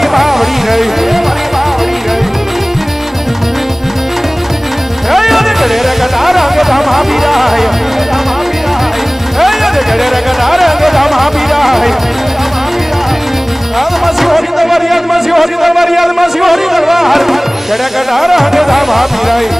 મારી બાવડી રહી મારી ધામા પીરાય હે યદે કરે રે ધામા પીરાય આદમા શિવહરી દરબાર યાદમાં શિવહરી દરબાર યાદમાં શિવહરી દરબાર કરે ગટાર અંગ ધામા પીરાય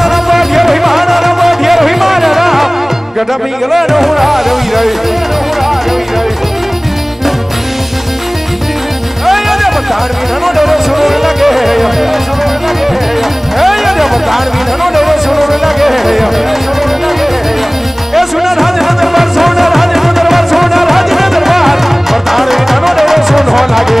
સુનો લાગે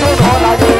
સુનો લાગે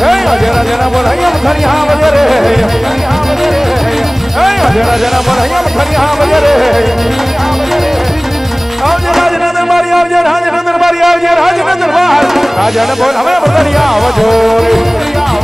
હે અજે રાજા બોલાયા ખરી હા વજે રે હે અજે રાજા બોલાયા ખરી હા વજે રે આવજે રાજના દરબારી આવજે રાજના દરબારી આવજે રાજના દરબાર રાજાને બોલ હવે બદરી આવજો રે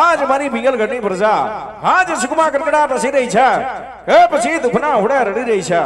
આજ મારી ભીગલ ઘટની પ્રજા. આજ સુકમા કડકડા પસી રહી છે. કે પછી દુખના હુડા રડી રહી છે.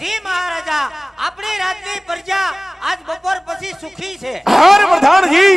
જી મહારાજા આપણી રાજની પ્રજા આજ બપોર પછી સુખી છે. હર પ્રધાનજી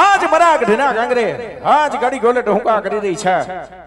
આજ મારા ગઢના કાંગરે આજ ગાડી ગોલે ટહુકા કરી રહી છે.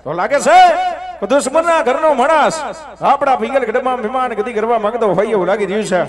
તો લાગે છે કે દુશ્મનના ઘરનો માણસ આપણા ભીગલ ગઢમાં વિમાન ગતિ કરવા માંગતો હોય એવું લાગી રહ્યું છે.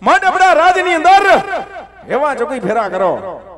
માટે આપણા રાજની અંદર એવા ચોકી ફેરા કરો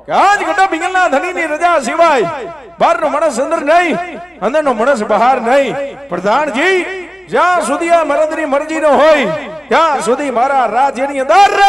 કે આજ ગઢ ભીગલના ધણીની રજા સિવાય બહારનો માણસ અંદર નહીં, અંદરનો માણસ બહાર નહીં. પ્રધાનજી, જ્યાં સુધી આ મરદની મરજી નો હોય, ત્યાં સુધી મારા રાજ્યની અંદર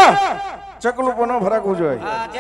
ચકલું પણ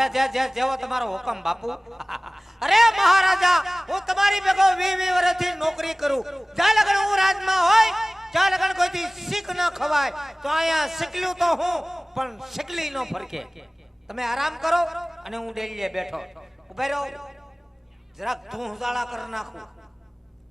જે- જે- જેવો તમારો હુકમ, બાપુ. અરે મહારાજા, હું તમારી ભેગો વી વી વર્ષથી નોકરી કરું. જ્યાં લગન હું રાજમાં હોય, જ્યાં લગન કોઈથી શીખ ન ખવાય, તો અહીંયા શીખલું તો હું, પણ શીખલી ન ફરકે. તમે આરામ કરો અને હું ડેલીએ બેઠો. ઉભે જરાક ધૂંઝાળા કરી નાખું.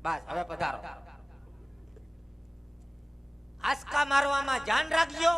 બસ, હવે પધારો. આસકા મારવામાં ધ્યાન રાખજો.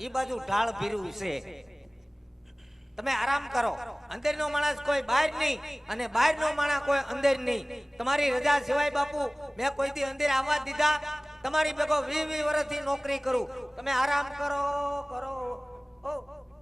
એ બાજુ ઢાળ ભીરું છે. તમે આરામ કરો. અંદરનો માણસ કોઈ બહાર નહીં અને બહારનો માણસ કોઈ અંદર નહીં. તમારી રજા સિવાય બાપુ, મેં કોઈથી અંદર આવવા દીધા. તમારી ભેગો વી વી વર્ષથી નોકરી કરું. તમે આરામ કરો કરો.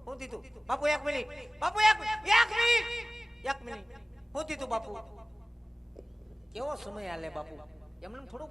ઓ દીધું બાપુ, એક મિનિટ. બાપુ એક મિનિટ. એક મિનિટ. હું દીધું બાપુ. કેવો સમય હાલે બાપુ? એમને થોડું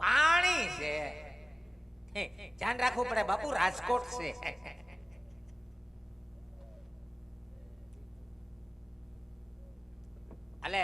પાણી છે. ધ્યાન રાખવું પડે બાપુ, રાજકોટ છે. અલે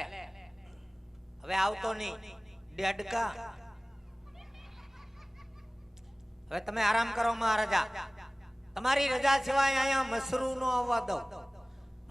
હવે આવતો નહીં. ડેડકા. હવે તમે આરામ કરો મહારાજા. તમારી રજા સિવાય અહીંયા મસરૂ નો આવવા દો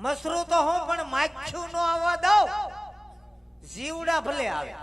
મસરૂ તો હું, પણ માખ્યું નો આવવા દો જીવડા ભલે આવે.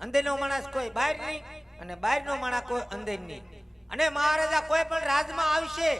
અંદરનો માણસ કોઈ બહાર નહીં અને બહારનો માણસ કોઈ અંદર નહીં. અને મહારાજા કોઈ પણ રાજમાં આવશે,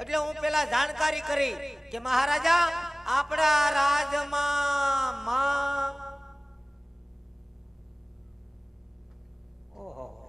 એટલે હું પેલા જાણકારી કરી કે મહારાજા, આપણા રાજમાં માં ઓહો.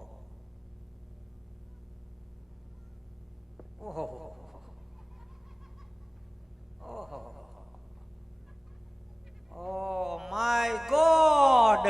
My God.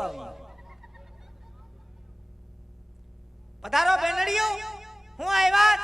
આવ્યું પધારો બેનડીઓ હું આવ્યા?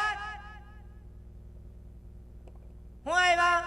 હું આવ્યા?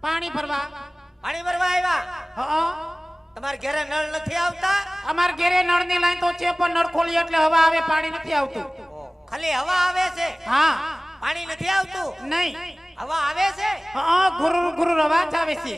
પાણી ભરવા. પાણી ભરવા આવ્યા? હા. તમારે ઘરે નળ નથી આવતા? અમાર ઘેરે નળની લાઈન તો છે પણ નળ ખોલી એટલે હવા આવે પાણી નથી આવતું. ખાલી હવા આવે છે? હા. પાણી નથી આવતું? નહીં. હવા આવે છે? હા ગુરુ ગુરુ અવાજ આવે છે.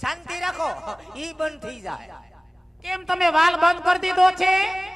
શાંતિ રાખો. ઈ બંધ થઈ જાય. કેમ તમે વાલ બંધ કરી દીધો છે?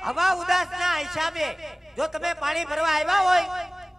હવા ઉદાસ ના હિસાબે જો તમે પાણી ભરવા આવ્યા હોય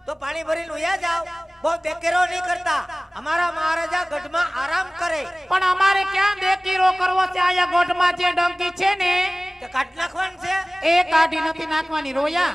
તો પાણી ભરીને ઉયા જાઓ. બહુ દેકેરો નહીં કરતા. અમારા મહારાજા ગઢમાં આરામ કરે. પણ અમારે ક્યાં દેકીરો કરવો છે? આયા ગોઠમાં જે ડંકી છે ને તે કાઢ નાખવાનું છે? એ કાઢી નથી નાખવાની રોયા.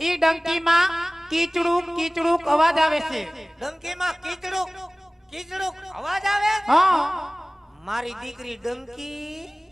ઈ ડંકીમાં કીચડુક કીચડુક અવાજ આવે છે. ડંકીમાં કીચડુક કીચડુક અવાજ આવે? હા. મારી દીકરી ડંકી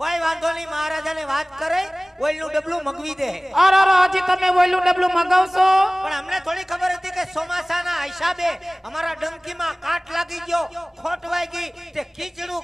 કોઈ વાંધો નહીં મહારાજાને વાત કરે ઓઈલનું ડબલું મગવી દે. અરે અરે હજી તમે ઓયલું ડબલું મગાવશો? પણ અમને થોડી ખબર હતી કે ચોમાસાના હિસાબે અમારા ડંકીમાં કાટ લાગી ગયો ખોટ વાગી તે કીચડું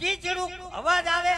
કીચડું અવાજ આવે.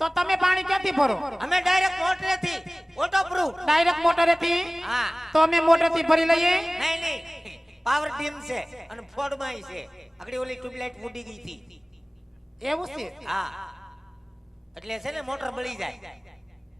તો તમે પાણી ક્યાંથી ભરો? અમે ડાયરેક્ટ મોટરેથી ઓટો પ્રૂફ ડાયરેક્ટ મોટરેથી? હા. તો અમે મોટરથી ભરી લઈએ? નહીં નહીં. પાવર ડીમ છે અને ફોર્ડમાં છે. આગળ ઓલી ટ્યુબલાઇટ ફૂટી ગઈ હતી. એવું છે? હા. એટલે છે ને મોટર બળી જાય.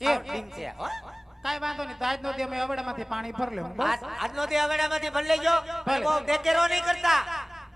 એ ડીમ છે હો? કાઈ વાંધો નહીં તો નોતી અમે અવેડામાંથી પાણી ભર લેવું. આજ- નોતી અવેડામાંથી ભર લેજો. બહુ દેકેરો નહીં કરતા.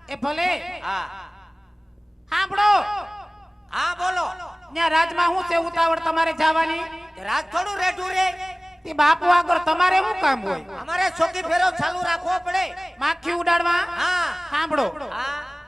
એ ભલે. હા. સાંભળો હા બોલો. ત્યાં રાજમાં શું છે ઉતાવળ તમારે જવાની? રાજ થોડું રેઠું રે. તે બાપુ આગળ તમારે શું કામ હોય? અમારે છોકી ફેરો ચાલુ રાખવો પડે. માખી ઉડાડવા? હા. સાંભળો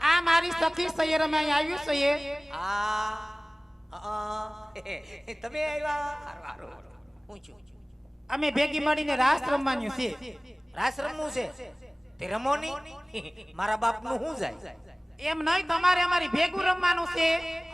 આ મારી સખી સૈયર અમે અહીં આવ્યું છે આ તમે આવ્યા? હારું, છું અમે ભેગી મળીને રાસ રમવાનું છે. રાસ રમવું છે? તે રમો નહીં? મારા બાપનું શું જાય? એમ નહીં તમારે અમારી ભેગું રમવાનું છે.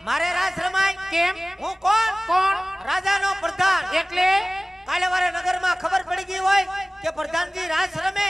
મારે રાસ રમાય? કેમ? હું કોણ? કોણ? રાજાનો પ્રધાન. એટલે? કાલે વારે નગરમાં ખબર પડી ગઈ હોય કે પ્રધાનજી રાસ રમે.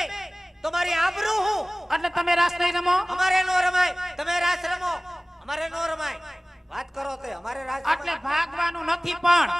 તો મારી આબરૂ હું. એટલે તમે રાસ નહીં રમો? અમારે નો રમાય. તમે રાસ રમો. અમારે નો રમાય. વાત કરો તે અમારે એટલે ભાગવાનું નથી પણ.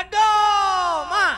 અડો માં.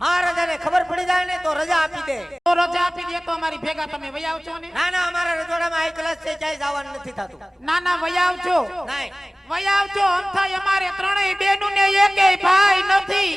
મહારાજાને ખબર પડી જાય ને તો રજા આપી દે. તો રજા આપી દે તો અમારી ભેગા તમે વહી આવજો ને. ના ના અમારા રજોડામાં હાઈ ક્લાસ છે ચાય જવાનું નથી થતું. ના ના વહી આવજો. નહીં. વહી આવજો આમ થાય અમારે ત્રણેય બેનું ને એકેય ભાઈ નથી.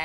એ?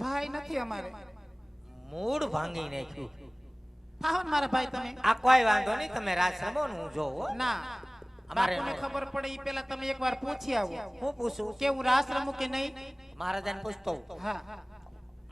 ભાઈ નથી અમારે. મૂડ ભાંગી નાખ્યું. ને મારા ભાઈ તમે. આ કોઈ વાંધો નહીં તમે રાજ રમો હું જોઉં ના. બાપુને ખબર પડે ઈ પેલા તમે એકવાર પૂછી આવો. હું પૂછું? કે હું રાસ રમું કે નહીં? મહારાજાને પૂછતો હા.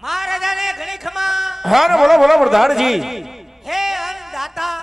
મહારાજાને ઘણી ખમા હા ને બોલો બોલો પ્રધાનજી હે અન્નદાતા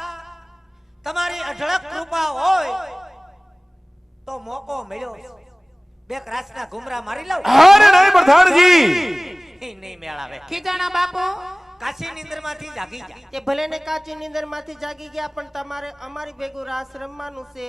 તમારી અઢળક કૃપા હોય તો મોકો મળ્યો. બે રાસના ઘુમરા મારી લઉં. હા ને નહીં પ્રધાનજી ઈ નહીં મેળાવે. ખીજાણા બાપુ? કાશી નિંદ્રમાંથી જાગી જા કે ભલે ને કાચી નીંદરમાંથી જાગી ગયા પણ તમારે અમારી ભેગું રાસ રમવાનું છે.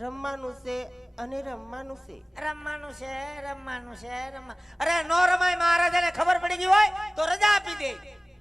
રમવાનું છે અને રમવાનું છે. રમવાનું છે રમવાનું છે રમવા અરે નો રમાય મહારાજાને ખબર પડી ગઈ હોય તો રજા આપી દે.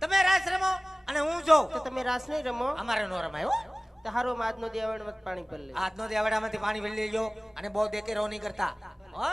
તમે રાસ રમો અને હું તો તમે રાસ નહીં રમો. અમારે નો રમાય હો. તો હારો આજનો મત પાણી પર લે આજનો દેવાડામાંથી પાણી ભરી લેજો અને બહુ દેકેરો નહીં કરતા. હો?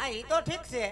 આ ઈ તો ઠીક છે.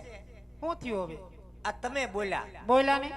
શું થયું હવે? આ તમે બોલ્યા. બોલ્યા ને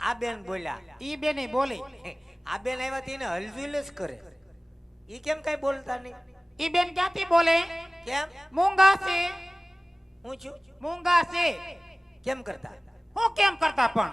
આ બેન બોલ્યા. ઈ બેને બોલી. આ બેન આવ્યા હતી એને હલઝુલ જ કરે. ઈ કેમ કઈ બોલતા નહીં? ઈ બેન ક્યાંથી બોલે? કેમ? મૂંગા છે હું છું? મૂંગા છે કેમ કરતા? હું કેમ કરતા પણ?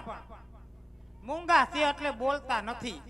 મૂંગા છે એટલે બોલતા નથી.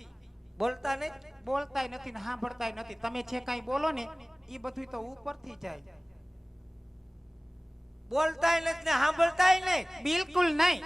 બોલતા નહીં? બોલતાય નથી ને સાંભળતાય નથી. તમે જે કાંઈ બોલો ને ઈ બધું તો ઉપરથી જાય. બોલતાય નથી ને સાંભળતાય નહીં? બિલકુલ નહીં.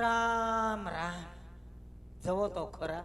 રામ રામ. જવો તો ખરા.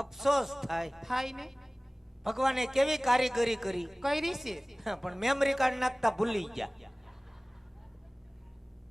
અફસોસ થાય. થાય ને? ભગવાને કેવી કારીગરી કરી? કઈ છે. પણ મેમરી કાર્ડ નાખતા ભૂલી ગયા.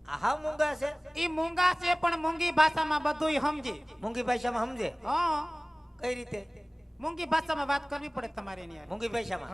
આ હા મૂંગા છે? એ મૂંગા છે પણ મૂંગી ભાષામાં બધુંય સમજે. મૂંગી ભાષામાં સમજે? હા. કઈ રીતે? મૂંગી ભાષામાં વાત કરવી પડે તમારે એની મૂંગી ભાષામાં.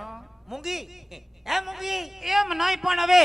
મૂંગી? એ મૂંગી? એમ નહીં પણ હવે.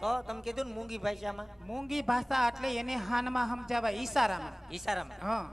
તો તમે કીધું ને મૂંગી ભાષામાં? મૂંગી ભાષા એટલે એને હાનમાં સમજાવાય ઈશારામાં. ઈશારામાં. હા.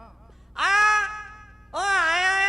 આ ઓ આયા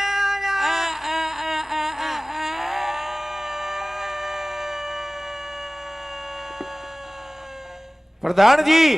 પ્રધાનજી!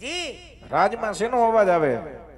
જી. રાજમાં શેનો અવાજ આવે?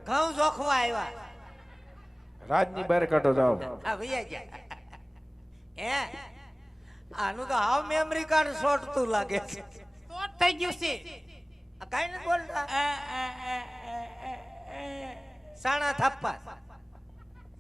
ઘઉં જોખવા આવ્યા. રાજની બહાર કાઢો જાવ આ ભૈયા ગયા. આનું તો હાવ મેમરી કાર્ડ શોર્ટતું લાગે છે. શોર્ટ થઈ ગયું છે. કઈ નથી બોલતા? સાણા થાપ્પા.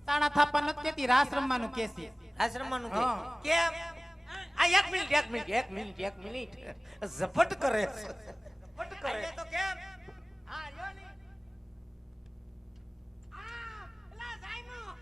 તાણા થાપા નથી કેતી રાશ્રમમાં રમવાનું કે રાશ્રમમાં નું કેમ? આ એક મિનિટ એક મિનિટ એક મિનિટ એક મિનિટ. ઝપટ કરે. ઝપટ કરે. તો કેમ? હા લ્યો ને આ, પેલા જાયનું.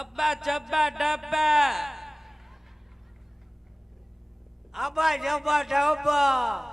અબ્બા ચબ્બા ડબ્બા. અબ્બા જબ્બા ડબ્બા.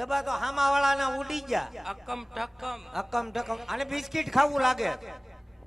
ડબ્બા તો હામા વાળાના ઉડી ગયા. અકમ ટકમ અકમ ઢકમ. અને બિસ્કિટ ખાવું લાગે?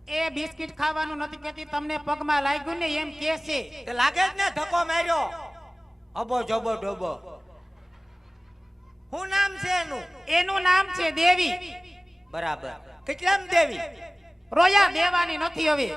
એ બિસ્કિટ ખાવાનું નથી કેતી તમને પગમાં લાગ્યું ને એમ કે છે. તે લાગે જ ને ધક્કો માર્યો? અબો જબો ડબો. શું નામ છે એનું? એનું નામ છે દેવી. બરાબર. કેટલામ દેવી? રોયા દેવાની નથી હવે.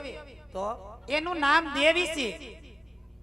તો? એનું નામ દેવી છે.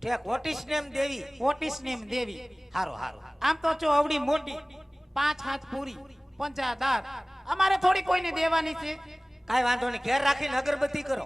ઠેક what is name Devi? What is name Devi? હારો હારો. આમ તો જો અવડી મોટી. પાંચ હાથ પૂરી પંચાદાર અમારે થોડી કોઈને દેવાની છે. કાઈ વાંધો નહીં ઘેર રાખીને અગરબત્તી કરો.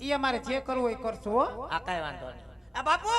ઈ અમારે જે કરવું હોય કરશો હો. આ કાઈ વાંધો નહીં. આ બાપુ!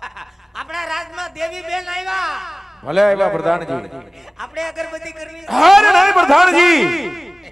આપણા રાજમાં દેવી બેન આવ્યા. ભલે આવ્યા પ્રધાનજી. આપણે અગરબત્તી કરવી છે? નહીં પ્રધાનજી.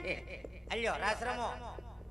અલ્યો રાસ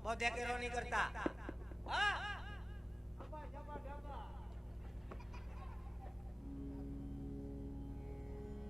બહુ દેખેરો નહીં કરતા. હા.